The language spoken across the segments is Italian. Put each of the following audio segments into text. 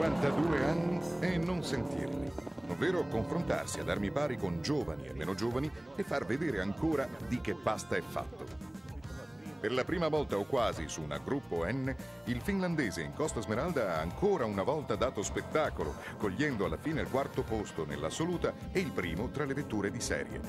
52 anni e non sentirli, ovvero confrontarsi ad armi pari con giovani e meno giovani e far vedere ancora di che pasta è fatto. Per la prima volta o quasi su una gruppo N, il finlandese in Costa Smeralda ha ancora una volta dato spettacolo, cogliendo alla fine il quarto posto nell'assoluta e il primo tra le vetture di serie.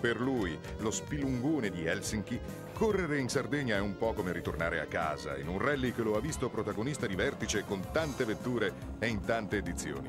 Per lui, lo spilungone di Helsinki, correre in Sardegna è un po' come ritornare a casa, in un rally che lo ha visto protagonista di vertice con tante vetture e in tante edizioni.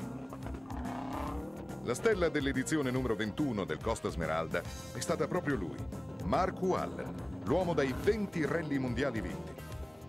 La stella dell'edizione numero 21 del Costa Smeralda è stata proprio lui, Mark Allen, l'uomo dai 20 rally mondiali vinti.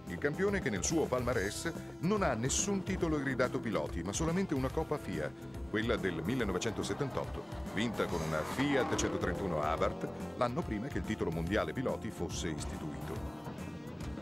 Il campione che nel suo palmarès non ha nessun titolo iridato piloti, ma solamente una Coppa FIA, quella del 1978, vinta con una Fiat 131 Abarth l'anno prima che il titolo mondiale piloti fosse istituito.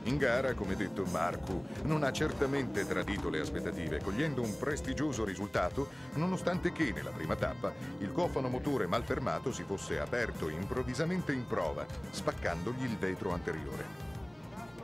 In gara, come detto, Marcu non ha certamente tradito le aspettative, cogliendo un prestigioso risultato, nonostante che nella prima tappa il cofano motore malfermato si fosse aperto improvvisamente in prova, spaccandogli il vetro anteriore.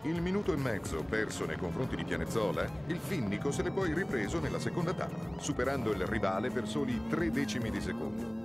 Il minuto e mezzo perso nei confronti di Pianezzola, il Finnico se l'è poi ripreso nella seconda tappa, superando il rivale per soli tre decimi di secondo.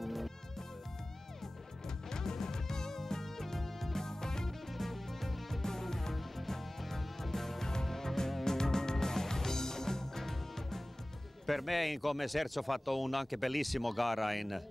Per me come Sergio ho fatto un anche bellissimo gara in,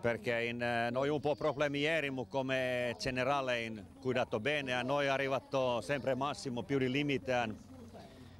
perché in, eh, noi un po' problemi ieri come generale in cuidato bene, a noi è arrivato sempre massimo più di limite.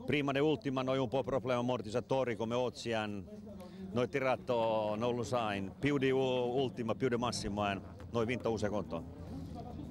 Prima e ultima noi un po' problemi ammortizzatori come oggi, noi tirato, non lo sai, più di ultima, più di massimo, noi vinto un secondo.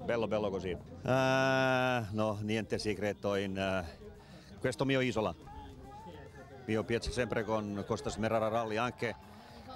Bello bello così. Uh, no, niente segreto in uh, questo mio isola. Io piace sempre con Costa Smerara Rally anche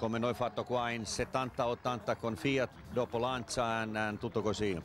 come noi fatto qua in 70-80 con Fiat dopo Lancia tutto così.